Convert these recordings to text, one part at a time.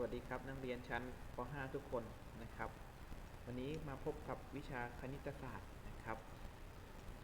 วัสดีครับนักเรียนชั้นป .5 ทุกคนนะครับ วันนี้มาพบกับวิชาคณิตศาสตร์นะครับ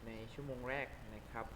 ในชั่วโมงแรกนะครับ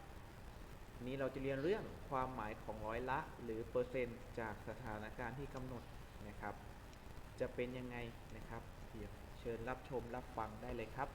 นนี้เราจะเรียนเรื่องความหมายของร้อยละ หรือเปอร์เซ็นต์จากสถานการณ์ที่กำหนดนะครับ จะเป็นยังไงนะครับเดี๋ยวเชิญรับชมรับฟังได้เลยครับ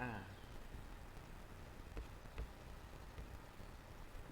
อ่า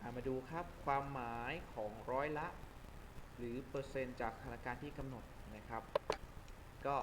อ่ามาดูครับความหมายของร้อยละ หรือเปอร์เซ็นต์จากสถานการณ์ที่กำหนดนะครับ ก็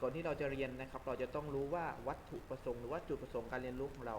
ก่อนที่เราจะเรียนนะครับ เราจะต้องรู้ว่าวัตถุประสงค์หรือว่าจุดประสงค์การเรียนรู้ของเรา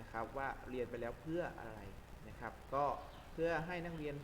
นะครับว่าเรียนไปแล้วเพื่ออะไรนะครับ ก็เพื่อให้นักเรียน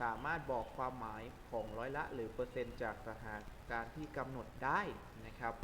สามารถบอกความหมายของร้อยละ หรือเปอร์เซ็นต์จากสถานการณ์ที่กำหนดได้นะครับ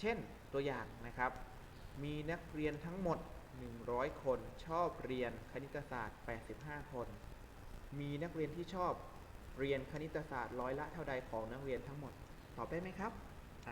เช่นตัวอย่างนะครับ มีนักเรียนทั้งหมด 100 คนชอบเรียนคณิตศาสตร์ 85 คน มีนักเรียนที่ชอบเรียนคณิตศาสตร์ร้อยละเท่าใดของนักเรียนทั้งหมด ตอบได้ไหมครับ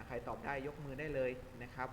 ใครตอบได้ยกมือได้เลยนะครับ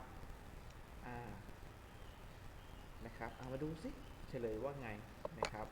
นะครับ เอามาดูสิเฉลยว่าไงนะครับ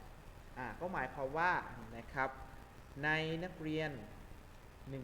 ก็หมายความว่านะครับในนักเรียน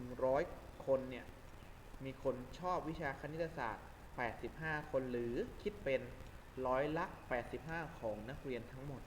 100 คนเนี่ยมีคนชอบวิชาคณิตศาสตร์ 85 คนหรือคิดเป็นร้อยละ 85 ของนักเรียนทั้งหมด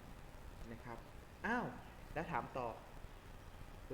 นะครับ อ้าว แล้วถามต่อ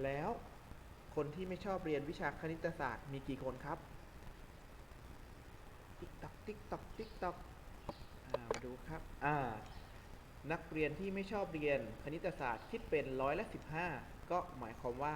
แล้วคนที่ไม่ชอบเรียนวิชาคณิตศาสตร์มีกี่คนครับ ติ๊กตอกติ๊กตอกติ๊กตอกมาดูครับ อ่า นักเรียนที่ไม่ชอบเรียนคณิตศาสตร์คิดเป็นร้อยละ15ก็หมายความว่า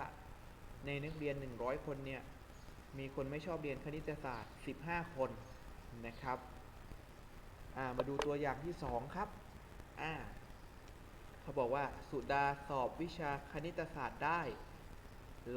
ในนักเรียน 100 คนเนี่ย มีคนไม่ชอบเรียนคณิตศาสตร์ 15 คนนะครับ อ่า มาดูตัวอย่างที่ 2 ครับ อ่า เขาบอกว่าสุดาสอบวิชาคณิตศาสตร์ได้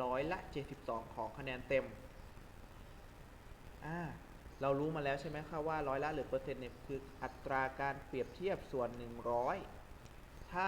ร้อยละ 72 ของคะแนนเต็ม อ่า เรารู้มาแล้วใช่ไหมครับว่าร้อยละหรือเปอร์เซ็นต์เนี่ยคืออัตราการเปรียบเทียบส่วน 100 ถ้า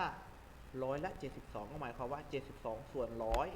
ร้อยละ 72 ก็หมายความว่า 72 ส่วนร้อย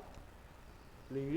หรือ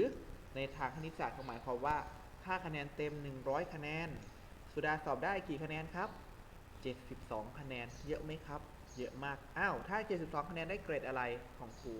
ในทางคณิตศาสตร์ก็หมายความว่าถ้าคะแนนเต็ม 100 คะแนน สุดาสอบได้กี่คะแนนครับ 72 คะแนน เยอะไหมครับ เยอะมาก อ้าว ถ้า 72 คะแนนได้เกรดอะไรของครู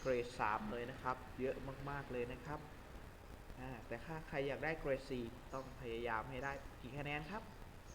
เกรด 3 เลยนะครับ เยอะมาก ๆ เลยนะครับ แต่ถ้าใครอยากได้เกรด 4 ต้องพยายามให้ได้กี่คะแนนครับ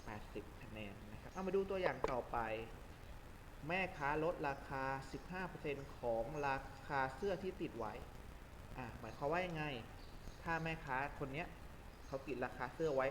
80 คะแนนนะครับ เอามาดูตัวอย่างต่อไป แม่ค้าลดราคา 15%ของราคาเสื้อที่ติดไว้ อ่าหมายความว่ายังไง ถ้าแม่ค้าคนนี้เขาติดราคาเสื้อไว้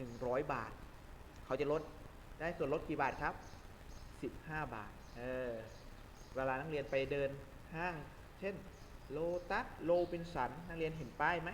100 บาท เขาจะลดได้ส่วนลดกี่บาทครับ 15 บาท เออ เวลานักเรียนไปเดินห้าง เช่น โลตัส โลบินสัน นักเรียนเห็นป้ายไหม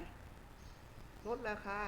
ลดราคา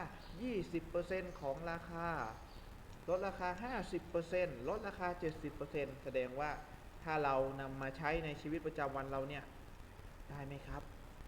20%ของราคา ลดราคา 50%ลดราคา 70%แสดงว่าถ้าเรานำมาใช้ในชีวิตประจำวันเราเนี่ย ได้ไหมครับ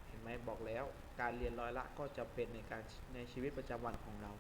เห็นไหมบอกแล้ว การเรียนร้อยละก็จะเป็นในการในชีวิตประจำวันของเรา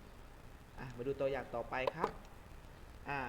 อะ มาดูตัวอย่างต่อไปครับ อ่า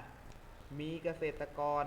มีเกษตรกร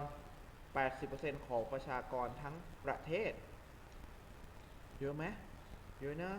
80%ของประชากรทั้งประเทศ เยอะไหมเยอะนะ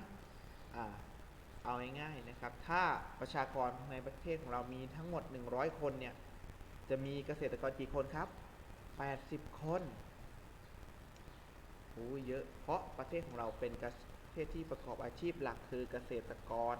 อ่าเอาง่ายๆนะครับ ถ้าประชากรในประเทศของเรามีทั้งหมด 100 คนเนี่ย จะมีเกษตรกรกี่คนครับ 80 คนโอ้เยอะ เพราะประเทศของเราเป็นประเทศที่ประกอบอาชีพหลักคือเกษตรกร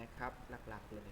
นะครับ หลักๆเลย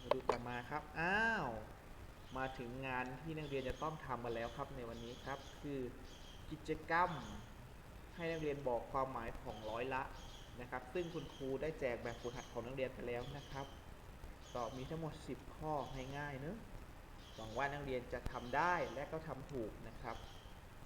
มาดูต่อมาครับ อ้าว มาถึงงานที่นักเรียนจะต้องทำมาแล้วครับในวันนี้ครับคือกิจกรรมให้นักเรียนบอกความหมายของร้อยละนะครับ ซึ่งคุณครูได้แจกแบบฝึกหัดของนักเรียนไปแล้วนะครับก็มีทั้งหมด 10 ข้อง่ายๆเนอะหวังว่านักเรียนจะทำได้และก็ทำถูกนะครับ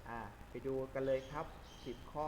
อ่าไปดูกันเลยครับ 10 ข้อ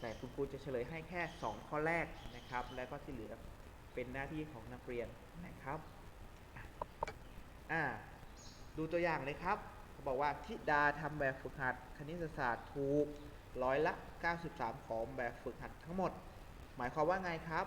แต่คุณครูจะเฉลยให้แค่ 2 ข้อแรกนะครับ แล้วก็ที่เหลือเป็นหน้าที่ของนักเรียนนะครับอ่า ดูตัวอย่างเลยครับเขาบอกว่าทิดาทำแบบฝึกหัดคณิตศาสตร์ถูกร้อยละ 93 ของแบบฝึกหัดทั้งหมด หมายความว่าไงครับ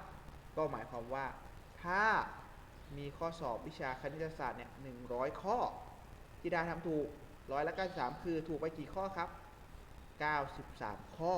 ก็หมายความว่าถ้ามีข้อสอบวิชาคณิตศาสตร์เนี่ย100 ข้อทิดาทำถูกร้อยละ 93 คือถูกไปกี่ข้อครับ 93 ข้อ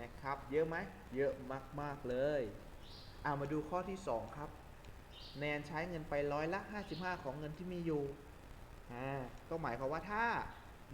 นะครับ เยอะไหมเยอะมาก ๆ เลยเอามาดูข้อที่ 2 ครับ แนนใช้เงินไปร้อยละ 55 ของเงินที่มีอยู่ อ่าก็หมายความว่าถ้า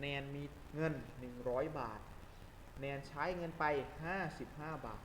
แนนมีเงิน 100 บาท แนนใช้เงินไป 55 บาท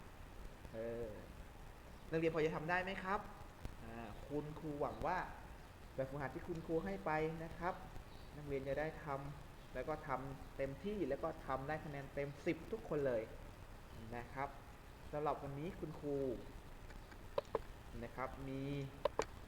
เออ นักเรียนพอจะทำได้ไหมครับ อ่า คุณครูหวังว่า แบบฝึกหัดที่คุณครูให้ไปนะครับ นักเรียนจะได้ทำแล้วก็ทำเต็มที่แล้วก็ทำได้คะแนนเต็ม 10 ทุกคนเลยนะครับสำหรับวันนี้คุณครูนะครับมี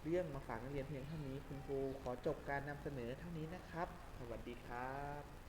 เรื่องมาฝากนักเรียนเพียงเท่านี้ คุณครูขอจบการนำเสนอเท่านี้นะครับ สวัสดีครับ